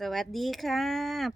สวัสดีค่ะ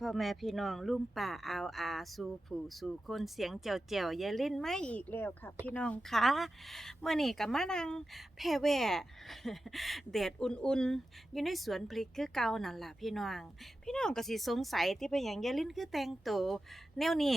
พ่อแม่พี่น้องลุงป่าอาวอาสู่ผู้สู่คนเสียงแจ๋วแจ๋วอย่าเล่นไม่อีกแล้วค่ะ พี่น้องคะเมื่อนี้กับมานังแพ่แว่แดดอุ่นๆ อยู่ในสวนพริกคือเก่านั่นล่ะพี่น้อง พี่น้องก็สิสงสัยที่เป็นอย่างยาลินคือแต่งตัวแนวนี้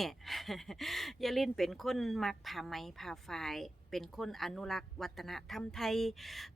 ยาลินเป็นคนมักผ้าไหมผ้าฝ้าย เป็นคนอนุรักษ์วัฒนธรรมไทย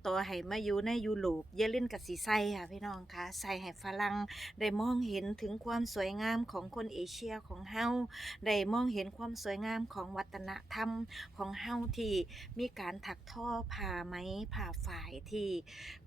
ต่อให้มาอยู่ในยุโรปยาลินกับสีใสค่ะพี่น้องคะใส่ให้ฝรั่งได้มองเห็นถึงความสวยงามของคนเอเชียของเฮาได้มองเห็นความสวยงามของวัฒนธรรมของเฮาที่มีการถักทอผ้าไหมผ้าฝ้ายที่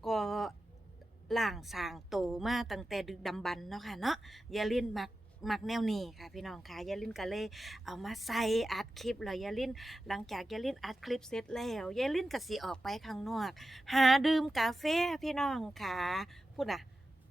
ก็ล่างสางโตมาตั้งแต่ดึกดำบรรเนาะค่ะเนาะย่าลินมัก มักแนวนี้ค่ะพี่น้องค่ะย่าลินก็เลยเอามาใส่อัดคลิปแล้วย่าลินหลังจากย่าลินอัดคลิปเสร็จแล้วย่าลินก็สิออกไปข้างนอก หาดื่มกาแฟพี่น้องค่ะพูดนะ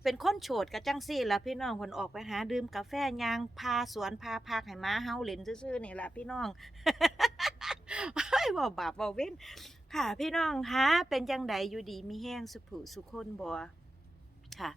เป็นคนโฉดกับจังซี่ละพี่น้องคนออกไปหาดื่มกาแฟยางพาสวนพาพักให้ม้าเฮาเล่นซื่อๆนี่ละพี่น้องเฮ้บ่บาปบ่เว้นค่ะพี่น้องคะเป็นจังใดอยู่ดีมีแห้งสุขสุขคนบ่ ค่ะ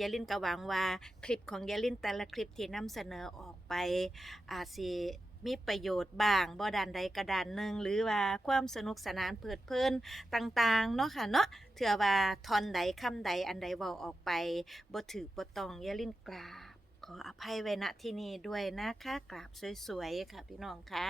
ยาลินก็หวังว่าคลิปของยาลินแต่ละคลิปที่นำเสนอออกไปอาจสิมีประโยชน์บ้างบ่ด้านใดกระดานหนึ่งหรือว่าความสนุกสนานเพลิดเพลินต่างๆเนาะค่ะเนาะเถื่อว่าทอนใดคำใดอันใดเว้าออกไปบ่ถือบ่ต้องอย่าลิ้นกลา ขออภัยไว้ณที่นี้ด้วยนะคะกราบสวยๆค่ะพี่น้องคะ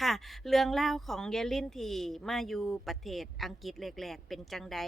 ค่ะ เรื่องเล่าของยาลินที่มาอยู่ประเทศอังกฤษแรกๆ เป็นจังใด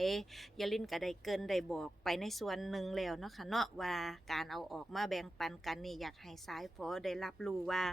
ยาลินก็ได้เกินได้บอกไปในส่วนหนึ่งแล้วเนาะค่ะเนาะว่าการเอาออกมาแบ่งปันกันนี่อยากให้สายฟอได้รับรู้ว่า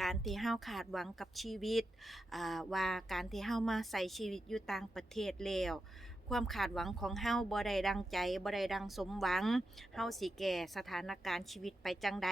การที่เฮาขาดหวังกับชีวิตว่าการที่เฮามาใส่ชีวิตอยู่ต่างประเทศแล้ว ความขาดหวังของเฮาบ่ได้ดังใจบ่ได้ดังสมหวังเฮาสิแก้สถานการณ์ชีวิตไปจังใด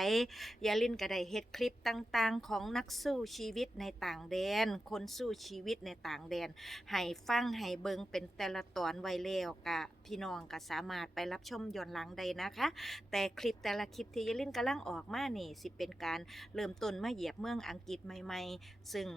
ยาลินก็ได้เฮ็ดคลิปต่างๆ ของนักสู้ชีวิตในต่างแดน คนสู้ชีวิตในต่างแดนให้ฟังให้เบิงเป็นแต่ละตอนไว้แล้วกะพี่น้องก็สามารถไปรับชมย้อนหลังได้นะคะ แต่คลิปแต่ละคลิปที่ยาลินกำลังออกมานี่สิเป็นการเริ่มต้นมาเหยียบเมืองอังกฤษใหม่ ๆ ซึ่ง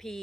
พี่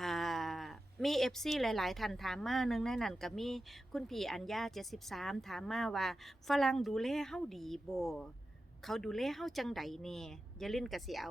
อ่ามี FC หลาย ๆท่านถามมาหนึงในนั้นก็มีคุณพี่อัญญา73 ถามมาว่า ฝรั่งดูแลเฮาดีบ่เขาดูแลเฮาจังใดแน่อย่าเล่นก็สิเอา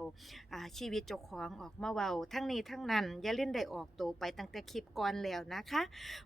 อ่าชีวิตเจ้าของออกมาเว้าทั้งนี้ทั้งนั้นอย่าเล่นได้ออกโตวไปตั้งแต่คลิปก่อนแล้วนะคะ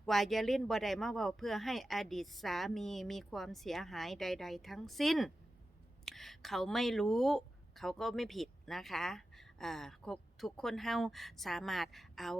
ว่าอย่าเล่นบ่ได้มาเว้าเพื่อให้อดีตสามีมีความเสียหายใด ๆ ทั้งสิ้น เขาไม่รู้ เขาก็ไม่ผิดนะคะ ทุกคนเฮาสามารถเอา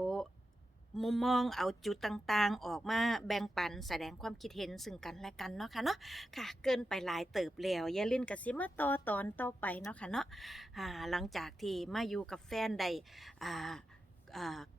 มุมมองเอาจุดต่างๆ ออกมาแบ่งปันแสดงความคิดเห็นซึ่งกันและกันเนาะค่ะเนาะค่ะ เกินไปหลายเติบแล้วอย่าลินกับสิมาต่อตอนต่อไปเนาะค่ะเนาะหลังจากที่มาอยู่กับแฟนได้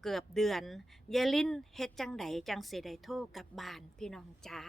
เกือบเดือนยายลินเฮ็ดจังใดจังสิไดโทกับบ้านพี่น้องจ้า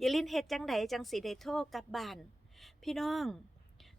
ยายลินเฮ็ดจังใดจังสิไดโทกับบ้านพี่น้อง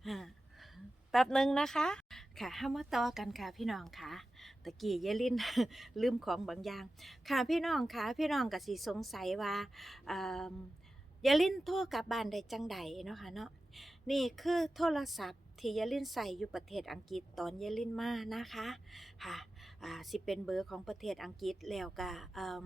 อ่า แป๊บหนึ่งนะคะ ค่ะห้ามาต่อกันค่ะพี่น้องค่ะตะกี้ยายลินลืมของบางอย่าง ค่ะพี่น้องค่ะพี่น้องก็สิสงสัยว่าเยลินโทรกลับบ้านได้จังใดเนาะค่ะเนาะนี่คือโทรศัพท์ที่ยายลินใส่อยู่ประเทศอังกฤษตอนยายลินมานะคะค่ะอ่าสิเป็นเบอร์ของประเทศอังกฤษแล้วก็เอิ่ม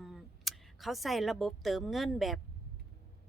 เขาใส่ระบบเติมเงินแบบ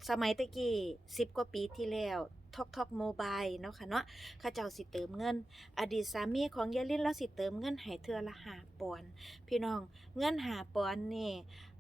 สมัยตะกี้สิบกว่าปีที่แล้วทอกทอกโมบายเนาะค่ะเนาะข้าเจ้าสิเติมเงิน อดีตสามีของยายลินแล้วสิเติมเงินให้เธอละหาปอนพี่น้องเงินหาปอนนี่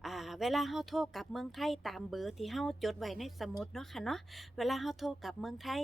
อ่าเวลาเฮาโทรกลับเมืองไทยตามเบอร์ที่เฮาจดไว้ในสมุดเนาะค่ะเนาะเวลาเฮาโทรกลับเมืองไทย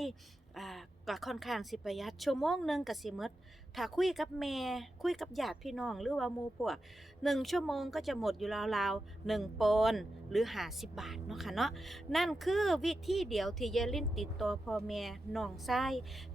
อ่า ก็ค่อนข้างสิประหยัดชั่วโมงหนึ่งก็สิมดถ้าคุยกับแม่คุยกับญาติพี่น้องหรือว่ามูพวกหนึ่งชั่วโมงก็จะหมดอยู่ราวๆหนึ่งปอนหรือหาสิบบาทเนาะค่ะเนาะนั่นคือวิธีเดียวที่เยลินติดต่อพ่อแม่น้องไส้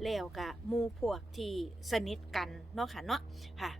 แล้วกับมูพวกที่สนิทกันเนาะค่ะเนาะค่ะ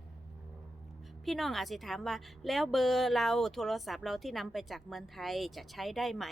พี่น้องอาจจะถามว่า แล้วเบอร์เราโทรศัพท์เราที่นำไปจากเมืองไทยจะใช้ได้ไหม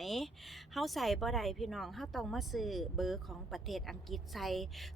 เฮาใส่บ่ได้พี่น้องเฮาต้องมาซื้อเบอร์ของประเทศอังกฤษใส่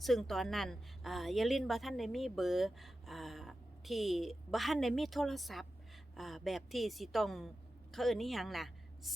ซึ่งตอนนั้นอ่าเยาลินบ่ท่านได้มีเบอร์อ่ที่บ้านได้มีโทรศัพท์อ่าแบบที่สิต้องเขาเอิ้นอีหยังน่ะ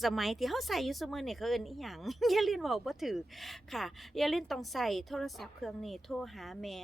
สมัยที่เฮาใส่อยู่ซุมื้อนี่ยเขาเอิ้นอีหยังอย่าลินเว้าบ่ถูกค่ะอย่าลินต้องใส่โทรศัพท์เครื่องนี้โทรหาแม่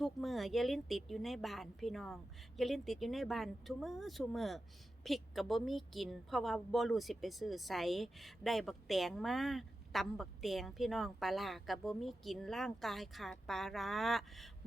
ทุกๆมื้ออย่าลินติดอยู่ในบ้านพี่น้องอย่าลินติดอยู่ในบ้านทุกมื้อซุมื้อพริกก็บ่มีกิน เพราะว่าบ่รู้สิไปซื้อไสได้บักแตงมาตำบักแตงพี่น้องปลาร้ากับบ่มีกินร่างกายขาดปลาร้า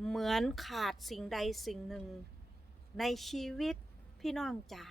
เหมือนขาดสิ่งใดสิ่งหนึ่ง ในชีวิตพี่น้องจ๋า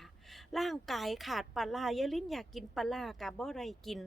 ร่างกายขาดปลาร้ายายลินอยากกินปลากับบ่ได้กิน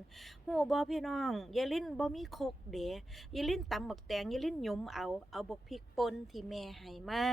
หูบ่พี่น้องยายลินบ่มีคกเดะยายลินตำบักแตงยายลินยุมเอาเอาบกพริกป่นที่แม่ให้มา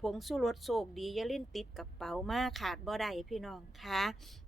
ผงสู้รสโศกดียายลินติดกับเป๋ามาขาดบ่ได้พี่น้องคะ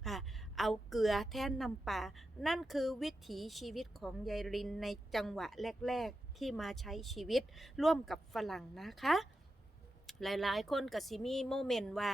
ค่ะ เอาเกลือแทนน้ำปลานั่นคือวิถีชีวิตของยายรินในจังหวะแรก ๆ ที่มาใช้ชีวิตร่วมกับฝรั่งนะคะหลายๆ คนก็สิมีโมเมนต์ว่า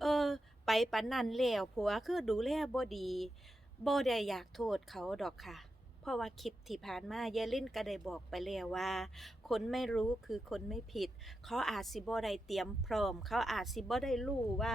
เออ ไปปันนันแล้วผัวคือดูแลบ่ดีบ่ได้อยากโทษเขาดอกค่ะ เพราะว่าคลิปที่ผ่านมายายลินก็ได้บอกไปแล้วว่า คนไม่รู้คือคนไม่ผิด เขาอาจสิบ่ได้เตรียมพร้อม เขาอาจสิบ่ได้รู้ว่า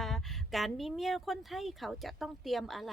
การมีเมียคนไทยเขาจะต้องเตรียมอะไร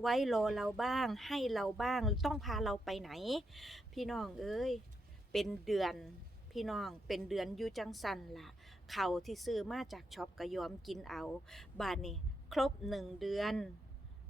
ไว้รอเราบ้าง ให้เราบ้างต้องพาเราไปไหน พี่น้องเอ้ยเป็นเดือนพี่น้องเป็นเดือนอยู่จังสันล่ะ เขาที่ซื้อมาจากช็อปก็ยอมกินเอา บาทนี่ครบหนึ่งเดือน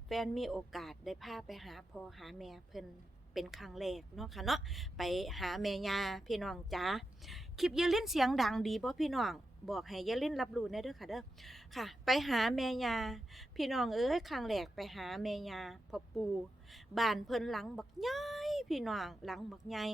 แฟนมีโอกาสได้พาไปหาพ่อหาแม่เพิ่นเป็นครั้งแรกเนาะค่ะเนาะไปหาแม่ยาพี่น้องจ้าคลิปอยาเล่นเสียงดังดีบ่พี่น้องบอกให้อยาเล่นรับรู้แน่เด้อค่ะเด้อค่ะ ไปหาแม่ยา พี่น้องเอ้ยครั้งแรกไปหาแม่ยาพ่อปูบ้านเพิ่นหลังบักใหญ่พี่น้องหลังบักใหญ่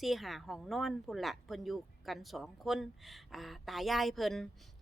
สี่หาห้องนอนพุ่นละเพิ่นอยู่กันสองคนอ่าตายายเพิ่น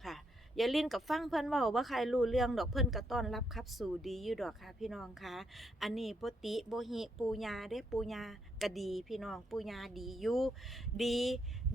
ค่ะ อย่าลินกับฟังเพิ่นเว้าว่าใครรู้เรื่องดอกเพิ่นก็ต้อนรับครับสู่ดีอยู่ดอกค่ะ พี่น้องคะอันนี้บ่ติโบหิปูญาเด้ปูญาก็ดีพี่น้องปูญาดีอยู่ดี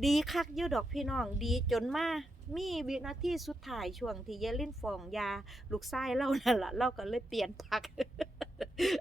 ดีคักอยู่ดอกพี่น้องดีจนมามีวินาทีสุดท้ายช่วงที่ยายลินฟองยาลูกชายเล่านั่นล่ะเราก็เลยเปลี่ยนพัก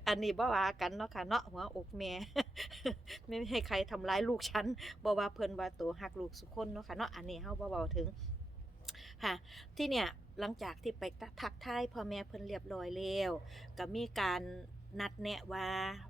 อันนี้บ่ว่ากันเนาะค่ะเนาะหัวอกแม่ไม่ให้ใครทำร้ายลูกฉันบ่ว่าเพิ่นว่าตัวฮักลูกสุกคนเนาะค่ะเนาะอันนี้เฮาบ่เว้าถึง ค่ะ ที่เนี่ยหลังจากที่ไปทักทายพ่อแม่เพิ่นเรียบร้อยแล้วก็มีการนัดแนะว่า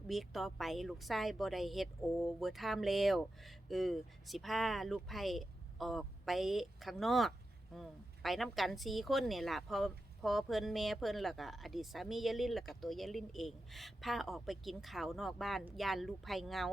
วีคต่อไปลูกชายบ่ได้เฮ็ดโอเวอร์ไทม์แล้วเออสิพาลูกไผ่ออกไปข้างนอกอืมไปนํกัน4คนเนี่ยล่ะพอพอเพิ่นแม่เพิ่นแล้วก็อดีตสามียายลินแล้วก็ตัวยายลินเองพาออกไปกินข้าวนอกบ้านย่านลูกไผ่เงา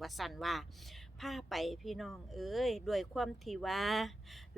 ว่าสั่นว่า พาไปพี่น้องเอ้ยด้วยความที่ว่า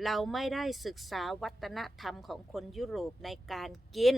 เราไม่ได้ศึกษาวัฒนธรรมของคนยุโรปในการกิน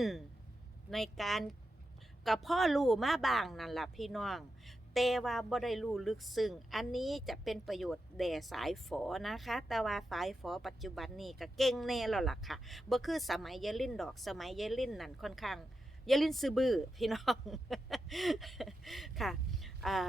ในการกับพ่อรู้มาบ้างนั่นแหละพี่น้อง แต่ว่าบ่ได้รู้ลึกซึ้งอันนี้จะเป็นประโยชน์แด่สายฝอนะคะ แต่ว่าสายฝอปัจจุบันนี้ก็เก่งแน่แล้วล่ะค่ะบ่คือสมัยยายลินดอกสมัยยายลินนั่นค่อนข้าง ยาลินซื้อบื้อพี่น้องค่ะ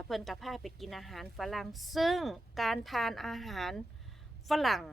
เพิ่นกับพาไปกินอาหารฝรั่ง ซึ่งการทานอาหารฝรั่ง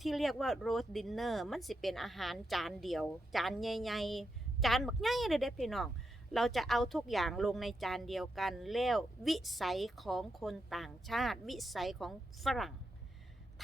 ที่เรียกว่าโรสดินเนอร์มันสิเป็นอาหารจานเดียว จานใหญ่ๆ จานบักใหญ่เลยเด้พี่น้อง เราจะเอาทุกอย่างลงในจานเดียวกัน แล้ววิสัยของคนต่างชาติ วิสัยของฝรั่ง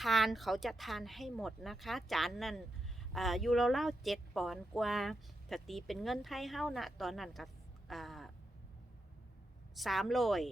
ทานเขาจะทานให้หมดนะคะ จานนั้นออยู่เล่าเจ็ดปอนด์กว่า ถ้าตีเป็นเงินไทยเฮ้านะตอนนั้นกับสามโลย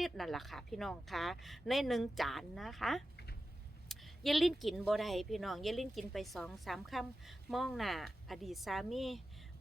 นิดๆนั่นแหละค่ะ พี่น้องคะในหนึ่งจานนะคะเยลลินกินบ่ได้พี่น้องเยลลินกินไปสองสามคำมองหน้าอดีตสามี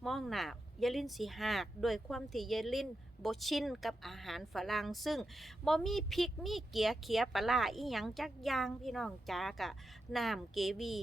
มองหน้าเยลลินสีหักด้วยความที่เยลลิน บชินกับอาหารฝรั่งซึ่งบ่มีพริกมีเกียเขียปลาอีหยังจักอย่างพี่น้องจ้ากะน้ำเกวี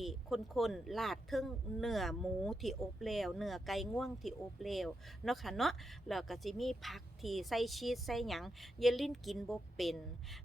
คนๆลาดเทึงเนื้อหมูที่อบแล้วเนื้อไก่ง่วงที่อบแล้วเนาะค่ะเนาะแล้วก็จะมีผักที่ใส่ชีสใส่หยังเยลลินกินบ่เป็น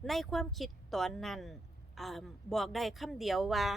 ในความคิดตอนนั้นอ่าบอกได้คำเดียวว่า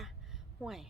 ห่วย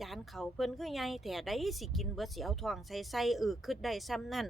จานเขาเพิ่นคือใหญ่แต่ได้สิกินเบิดสิเอาท้องใส่ใส่เออคิดได้ซ้ำนั่น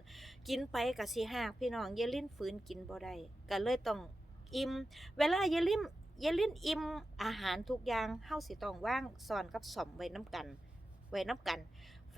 กินไปก็สิหากพี่น้องเยลลินฝืนกินบ่ได้ก็เลยต้องอิ่มเวลาเยลลินเยลลินอิ่มอาหารทุกอย่างเฮาสิต้องว่างซ่อนกับสอมไว้น้ำกัน ไว้น้ำกัน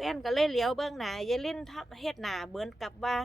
แฟนก็เลยเหลียวเบื้องหน้ายายลินทับเฮ็ดหน้าเหมือนกับว่า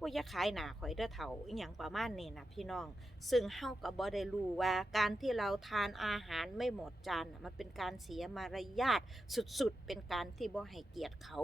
ว่าอย่าขายหน้าข่อยเด้อเฒ่าอีหยังประมาณนี้นะพี่น้อง ซึ่งเฮาก็บ่ได้รู้ว่าการที่เราทานอาหารไม่หมดจานมันเป็นการเสียมารยาทสุดๆ เป็นการที่บ่ให้เกียรติเขา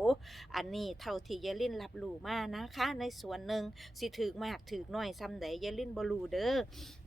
อันนี้เท่าที่ยายลินรับรู้มานะคะ ในส่วนหนึ่งสิถึกมากถึกน้อยซ้ำใดยายลินบ่รู้เด้อ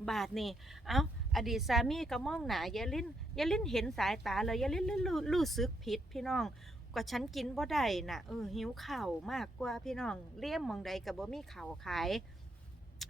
บาดนี่เอ้าอดีตสามีก็มองหน้ายายลินยายลินเห็นสายตาเลยยายลินลยรู้รู้สึกผิดพี่น้อง กว่าฉันกินบ่ได้น่ะเออหิวข้าวมากกว่าพี่น้องเลี่ยมมองใดกับบ่มีข้าวขาย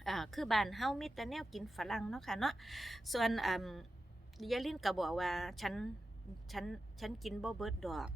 อ่าคือบ้านเฮามีแต่แนวกินฝรั่งเนาะค่ะเนาะส่วนอ่ายายลินก็บอกว่าฉันฉันฉันกินบ่เบิดดอก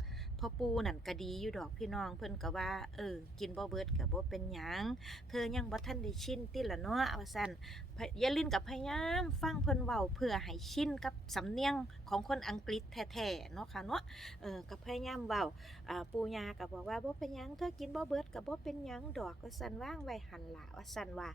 พ่อปูนั่นก็ดีอยู่ดอกพี่น้องเพิ่นก็ว่า เออ กินบ่เบิดก็บ่เป็นหยังเธอยังบ่ทันได้ชินติละเนาะว่าซั่นพะยายลินก็พยายามฟังเพิ่นเว้าเพื่อให้ชินกับสำเนียงของคนอังกฤษแท้ๆเนาะค่ะเนาะเออก็พยายามเว้าอ่าปูยาก็บอกว่าบ่เป็นหยังเธอกินบ่เบิดก็บ่เป็นหยังดอกว่าซั่นวางไว้หันล่ะว่าซั่นว่า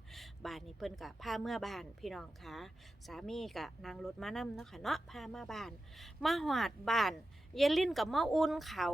บ้านนี้เพิ่นก็พาเมื่อบ้านพี่น้องคะสามีก็นั่งรถมานำเนาะค่ะเนาะพามาบ้าน มาหอดบ้านเยลินกับมาอุ่นเขา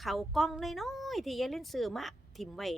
เขากล้องน้อยๆที่เยลินซื้อมาถิ่มไว้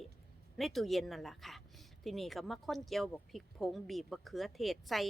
ในตู้เย็นนั่นแหละค่ะ ทีนี้ก็มาค้นเจียวบอกพริกผงบีบบักเขือเทศใส่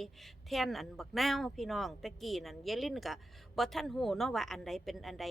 แทนอันบักนาวพี่น้องตะกี้นั่นเยลินก็บ่ท่านหูเนาะว่าอันใดเป็นอันใด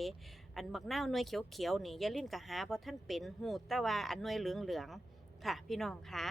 อันบักนาวหน่วยเขียวๆนี่เยลินก็หาบ่ท่านเป็นหูแต่ว่าอันหน่วยเหลืองๆค่ะ พี่น้องคะ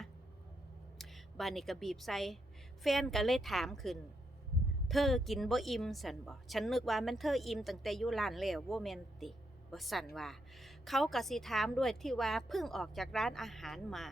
บ้านนี้ก็บีบใส่แฟนก็เลยถามขึ้น เธอกินบ่อิ่มสันบ่ฉันนึกว่ามันเธออิ่มตั้งแต่อยู่ร้านแล้วบ่แม่นติบ่สันว่า เขาก็สิถามด้วยที่ว่าเพิ่งออกจากร้านอาหารมา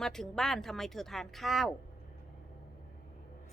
มาถึงบ้านทำไมเธอทานข้าว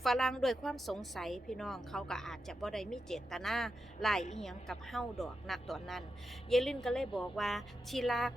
ฝรั่งด้วยความสงสัยพี่น้องเขาก็อาจจะบ่ได้มีเจตนาไล่อีหยังกับเฮาดอกณตอนนั้น เยลินก็เลยบอกว่าชีลาก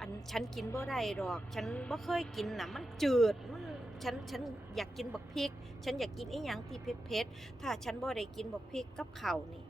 อันฉันกินบ่ได้ดอก ฉันบ่เคยกินน่ะมันจืดมัน ฉันฉันอยากกินบักพริก ฉันอยากกินอ้หยังที่เผ็ดๆถ้าฉันบ่ได้กินบักพริกกับข่านี่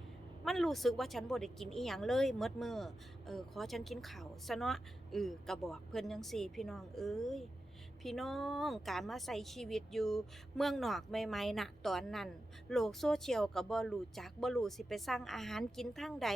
มันรู้สึกว่าฉันบ่ได้กินอีหยังเลยเมดมือเออขอฉันกินข้าวซะเนาะเออกระบอกเพิ่นจังซี่พี่น้องเอ้ย พี่น้องการมาใส่ชีวิตอยู่ เมืองนอกใหม่ๆนะตอนนั้นโลกโซเชียลก็บ่รู้จักบ่รู้สิไปสั่งอาหารกินทางใด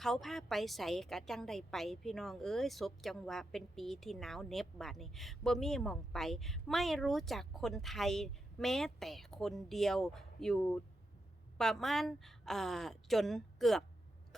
เขาพาไปใส่กะจังใดไป พี่น้องเอ้ยศพจังหวะเป็นปีที่หนาวเน็บบาดนี้บ่มีมองไป ไม่รู้จักคนไทยแม้แต่คนเดียวอยู่ประมาณอ่าจนเกือบ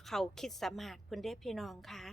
เขาคิดสมาธิพิ่นเด้พี่น้องคะ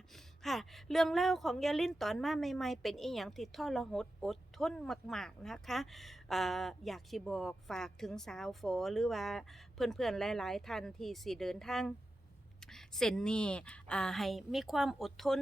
ค่ะ เรื่องเล่าของยาลินตอนมาใหม่ๆ เป็นอีหยังที่ทรหดอดทนมากๆนะคะออยากสิบอกฝากถึงสาวฝอหรือว่าเพื่อนๆหลายๆท่านที่สิเดินทางเส้นนี้ให้มีความอดทน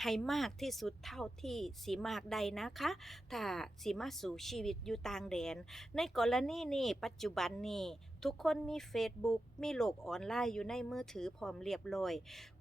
ให้มากที่สุดเท่าที่สีมากใดนะคะ ถ้าสีมาสู่ชีวิตอยู่ต่างแดน ในกรณีนี้ปัจจุบันนี้ ทุกคนมี Facebook มีโลกออนไลน์อยู่ในมือถือพร้อมเรียบร้อย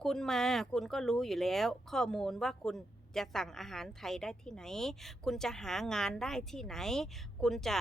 คุณมาคุณก็รู้อยู่แล้ว ข้อมูลว่าคุณจะสั่งอาหารไทยได้ที่ไหน คุณจะหางานได้ที่ไหน คุณจะ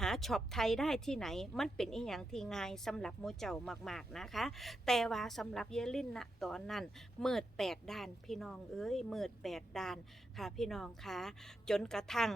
หาช็อปไทยได้ที่ไหน มันเป็นอีหยังที่ง่ายสำหรับหมูเจ้ามาก ๆนะคะ แต่ว่าสำหรับเยลินนะตอนนั้นมืดแปดด้านพี่น้องเอ้ยมืดแปดด้านค่ะพี่น้องคะจนกระทั่ง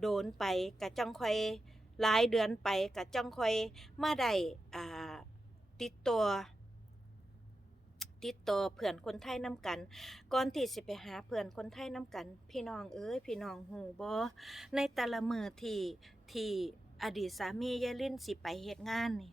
โดนไปกระจังคอย หลายเดือนไปกะจังคอยมาได้อ่าติดตัว ติดต่อเพื่อนคนไทยน้ำกัน ก่อนที่สิไปหาเพื่อนคนไทยน้ำกัน พี่น้องเอ้ยพี่น้องหูบอในแต่ละมือที่ที่อดีตสามียายลินสิไปเฮ็ดงานนี่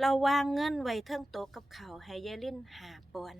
เราวางเงินไว้เทิงโต๊ะกับเขาให้ยายลินหาปอน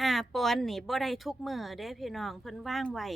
หาปอนนี่บ่ได้ทุกมือเด้พี่น้องเพิ่นว่างไว้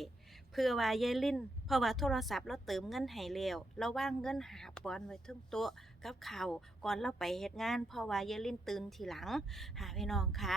เพื่อว่ายายลินเพราะว่าโทรศัพท์เราเติมเงินให้แล้วเราว่างเงินหาปอนไว้เทิงโต๊ะกับเขาก่อนเราไปเฮ็ดงานเพราะว่ายายลินตื่นทีหลัง หาพี่น้องคะ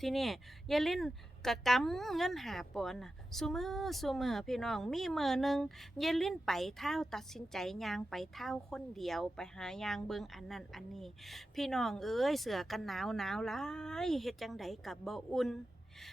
ที่นี่ยายลินกะกำเงินหาปอนด์น่ะซุมือซุมือพี่น้องมีมือหนึ่งเยลินไปเท่าตัดสินใจยางไปเท่าคนเดียวไปหายางเบิงอันนั้นอันนี้ พี่น้องเอ้ยเสือกันหนาวหนาวหลายเฮ็ดจังไดกับบ่อุ่น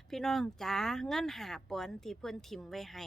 พี่น้องจ้าเงินหาปอนที่เพิ่อนถิ่มไว้ให้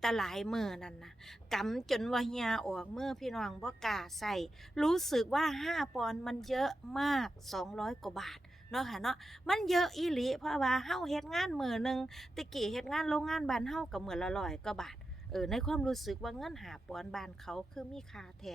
แตะหลายมือนั่นนะกำจนว่าเฮียออกมือพี่น้องบ่กล้าใส่รู้สึกว่าห้าปอนมันเยอะมาก 200 กว่าบาทเนาะค่ะเนาะมันเยอะอีหลีเพราะว่าเฮาเฮ็ดงานมือหนึ่งตะกี้เฮ็ดงานโรงงานบ้านเฮาก็มื้อละร้อยกว่าบาทเออในความรู้สึกว่าเงินหาปอนบานเขาคือมีค่าแท้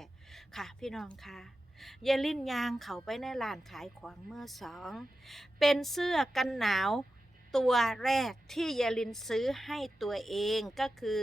ค่ะ พี่น้องค่ะยายลินยางเขาไปในร้านขายของเมื่อสอง เป็นเสื้อกันหนาว ตัวแรกที่เยาลินซื้อให้ตัวเองก็คือ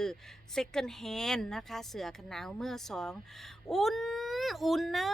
second hand นะคะ เสือขนาวเมื่อสอง อุ่น อุ่นนะ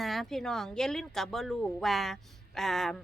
นะพี่น้องเยาลินกับบลูว่าอ่า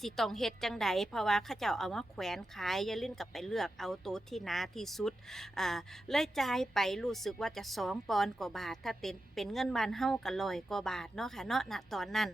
สิต้องเฮ็ดจังใดเพราะว่าเขาเจ้าเอามาแขวนขายอย่าลิ้นกับไปเลือกเอาตัวที่หนาที่สุดอ่าเลยจ่ายไปรู้สึกว่าจะสองปอนกว่าบาท ถ้าเป็นเป็นเงินบานเฮาก็ร้อยกว่าบาทเนาะค่ะเนาะณตอนนั้น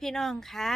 พี่น้องคะ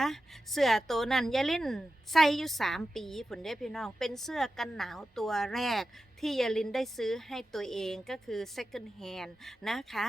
เสื้อตัวนั้นอย่าลิ้นใส่อยู่สามปีผลได้พี่น้องเป็นเสื้อกันหนาวตัวแรกที่ยาลินได้ซื้อให้ตัวเองก็คือ second hand นะคะ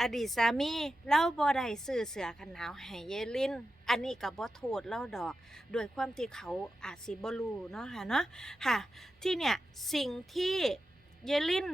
อดีตสามีเล่าบ่ได้ซื้อเสือกันหนาวให้ยายลิน อันนี้ก็บ่โทษเล่าดอก ด้วยความที่เขาอาจสิบ่รู้เนาะค่ะเนาะค่ะ ที่เนี่ยสิ่งที่ยายลิน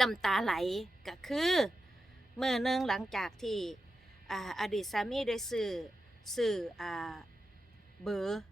น้ำตาไหลก็คือเมื่อหนึงหลังจากที่ออดีตสามีได้ซื้อซื้ออเบอร์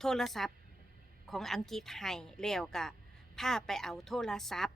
โทรศัพท์ของอังกฤษให้แล้วก็พาไปเอาโทรศัพท์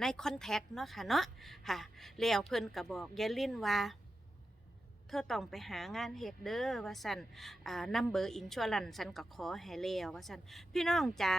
ในคอนแทคเนาะค่ะเนาะค่ะแล้วเพิ่นก็บอกยายลินว่า เธอต้องไปหางานเฮ็ดเด้อว่าซั่นอ่านัมเบอร์อินชัวรันฉันก็ขอให้แล้วว่าซั่นพี่น้องจ๋า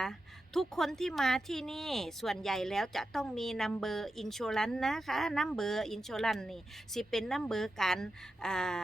ทุกคนที่มาที่นี่ส่วนใหญ่แล้วจะต้องมีนัมเบอร์อินชัวรันนะคะนัมเบอร์อินชัวรันนี่สิเป็นนัมเบอร์การอ่า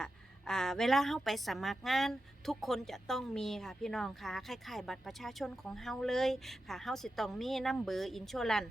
เวลาเข้าไปสมัครงานทุกคนจะต้องมีค่ะพี่น้องค่ะคล้ายๆ บัตรประชาชนของเฮาเลยค่ะเฮาสิต้องมีนัมเบอร์อินชัวรัน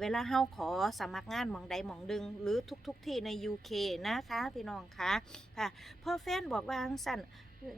เวลาเฮาขอสมัครงานหมองใดหมองดึง หรือทุกๆทที่ใน UK นะคะพี่น้องคะค่ะพ่อแฟนบอกว่าจั่งสั่น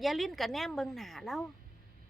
ยาลินกับแนมเบิงหนาแล้ว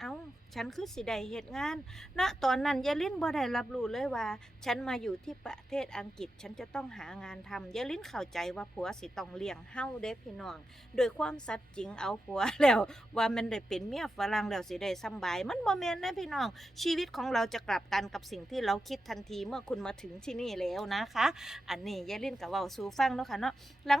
เอา้า ฉันคือสิได้เหตุงาน ณ ตอนนั้นยาลินบ่ได้รับรู้เลยว่า ฉันมาอยู่ที่ประเทศอังกฤษ ฉันจะต้องหางานทำยาลินเข้าใจว่าผัวสิต้องเลี้ยงเฮาเด้พี่น้อง โดยความสัตย์จริงเอาผัวแล้ว ว่ามันได้เป็นเมียฝรั่งแล้วสิได้สบาย มันบ่แม่นนะพี่น้อง ชีวิตของเราจะกลับกันกับสิ่งที่เราคิดทันทีเมื่อคุณมาถึงที่นี่แล้วนะคะ อันนี้ยายลินกับเว้าสู่ฟังเนาะค่ะเนาะ หลัง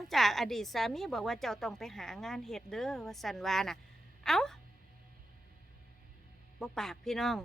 จากอดีตสามีบอกว่าเจ้าต้องไปหางานเฮ็ดเด้อว่าสันวาน่ะ เอ้า บ่ปากพี่น้อง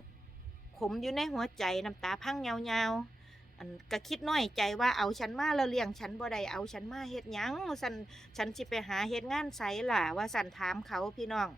ขมอยู่ในหัวใจน้ำตาพังยาวๆอันก็คิดน้อยใจว่าเอาฉันมาแล้วเลี้ยงฉันบ่ได้เอาฉันมาเฮ็ดหยังสันฉันสิไปหาเฮ็ดงานไสล่ะว่าสันถามเขาพี่น้อง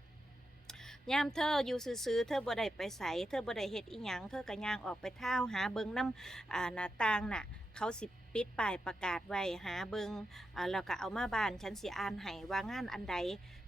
ยามเธออยู่ซื่อๆเธอบ่ได้ไปใสเธอบ่ได้เฮ็ดอีหยังเธอก็ย่างออกไปเท่าหาเบิงน้ำอ่าหน้าต่างน่ะ เขาสิปิดป้ายประกาศไว้หาเบิงอ่าแล้วก็เอามาบ้านฉันสิอ่านให้ว่างานอันใด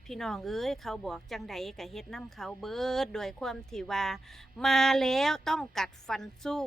พี่น้องเอ้ยเขาบอกจังใดก็เฮ็ดน้ำเขาเบิดโดวยความที่ว่า มาแล้วต้องกัดฟันสู้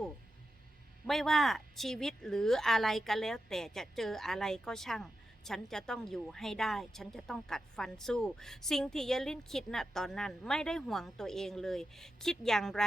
ไม่ว่าชีวิตหรืออะไรก็แล้ว แต่จะเจออะไรก็ช่าง ฉันจะต้องอยู่ให้ได้ ฉันจะต้องกัดฟันสู้ สิ่งที่ยายลินคิดนะตอนนั้นไม่ได้ห่วงตัวเองเลย คิดอย่างไร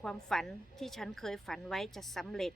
ความฝันที่ฉันเคยฝันไว้จะสำเร็จ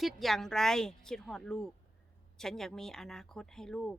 คิดอย่างไร คิดหอดลูก ฉันอยากมีอนาคตให้ลูก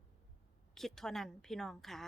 คิดเท่านั้นพี่น้องคะ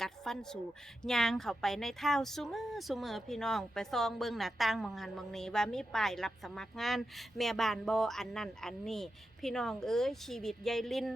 กัดฟันสู่ยางเข้าไปในเท้าซุมือซุมือพี่น้อง ไปซองเบิงหน้าต่างมองหันมองนี้ว่ามีป้ายรับสมัครงาน แม่บ้านบออันนั่นอันนี้ พี่น้องเอ้ยชีวิตยายลิน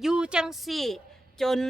อยู่จังสี่จน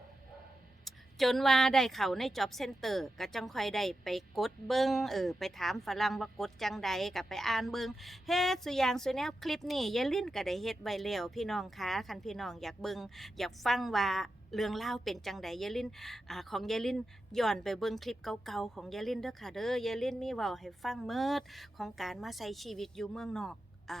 จนว่าได้เขาใน job center ก็จังค่อยได้ไปกดเบิงเออไปถามฝรั่งว่ากดจังใดก็ไปอ่านเบิงเฮ็ดสุยางสุแนวคลิปนี้ยายลินก็ได้เฮ็ดไว้แล้วพี่น้องคะคันพี่น้องอยากเบิงอยากฟังว่า เรื่องเล่าเป็นจังไดยายลินอ่าของยายลินย้อนไปเบิงคลิปเก่าๆของยายลินเด้อค่ะเด้อยายลินมีเว้าให้ฟังเมิดของการมาใช้ชีวิตอยู่เมืองนอก อ่า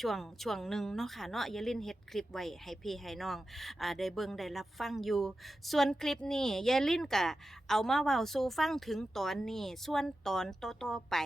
ช่วงช่วงหนึ่งเนาะค่ะเนาะยายลินเฮ็ดคลิปไว้ให้พี่ให้น้องอ่าได้เบิงได้รับฟังอยู่ ส่วนคลิปนี้ยายลินก็เอามาเว้าสู่ฟังถึงตอนนี้ ส่วนตอนต่อๆไป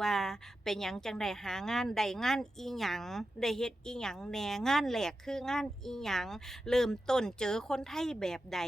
ว่าเป็นหยังจังได้หางานได้งานอีหยังได้เฮ็ดอีหยังแหน่งานแหลกคืองานอีหยังเริ่มต้นเจอคนไทยแบบใด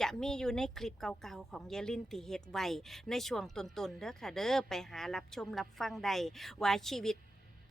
จะมีอยู่ในคลิปเก่าๆของยายลินที่เฮ็ดไว้ในช่วงต้นๆเด้อค่ะเด้อไปหารับชมรับฟังได้ว่าชีวิต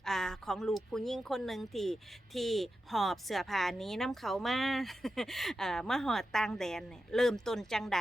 อของลูกผู้หญิงคนหนึ่งที่ที่หอบเสื้อผ้านี้น้ำเขามาเอ่อมาหอดต่างแดนเนี่ยเริ่มต้นจังใด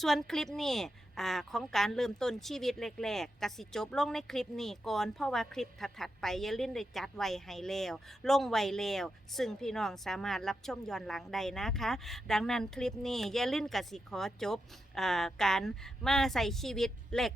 ส่วนคลิปนี้อ่าของการเริ่มต้นชีวิตแรกๆกสิจบลงในคลิปนี้ก่อนเพราะว่าคลิปถัดๆไปยายลินได้จัดไว้ให้แล้วลงไว้แล้วซึ่งพี่น้องสามารถรับชมย้อนหลังได้นะคะ ดังนั้นคลิปนี้ยายลินกสิขอจบอ่าการมาใส่ชีวิต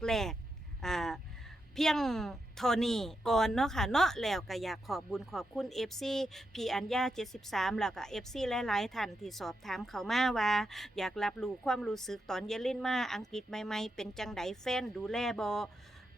แรกๆอ่าเพียง เทนี้ก่อนเนาะค่ะเนาะแล้วก็อยากขอบบุญขอบคุณ FC พี่อัญญา73 แล้วก็ FC หลายๆท่านที่สอบถามเขามาว่า อยากรับรู้ความรู้สึกตอนเยลินมาอังกฤษใหม่ๆ เป็นจังไดแฟนดูแลบอ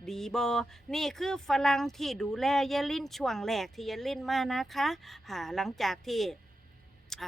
ดีบอ นี่คือฝรั่งที่ดูแลเยลินช่วงแรกที่เยลินมานะคะหาหลังจากที่อ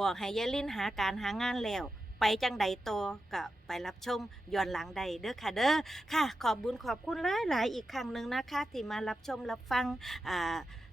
บอกให้เยายลินหาการหางานแล้ว ไปจังใดต่อก็ไปรับชมย้อนหลังใดเด้อค่ะเด้อค่ะ ขอบบุญขอบคุณหลายๆอีกครั้งหนึ่งนะคะ ที่มารับชมรับฟัง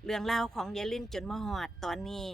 เรื่องราวของยายลินจนมหอดตอนนี้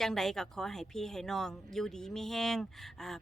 จังใดก็ขอให้พี่ให้น้อง อยู่ดีมีแห้ง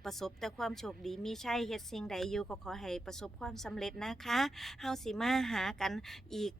ประสบแต่ความโชคดีมีชัยเฮ็ดสิ่งใดอยู่ก็ขอให้ประสบความสำเร็จนะคะเฮาสิมาหากันอีก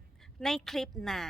ในคลิปหน้า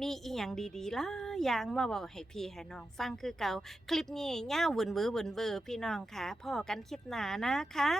มีอีหยังดีๆล่ะอย่างมาบอกให้พี่ให้น้องฟังคือเก่าคลิปนี้ย่าวเวินเวอร์เวินเวอร์พี่น้องค่ะพอกันคลิปหน้านะคะ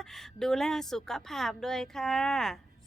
ดูแลสุขภาพด้วยค่ะ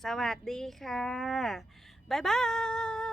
สวัสดีค่ะ บ๊ายบาย